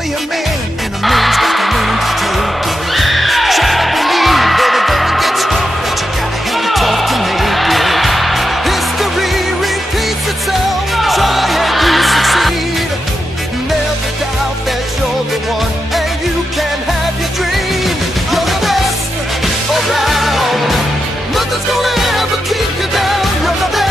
only a man.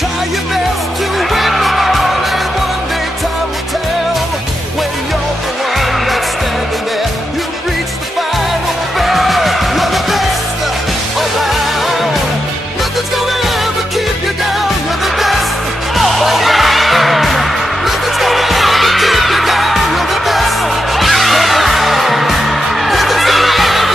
try your best to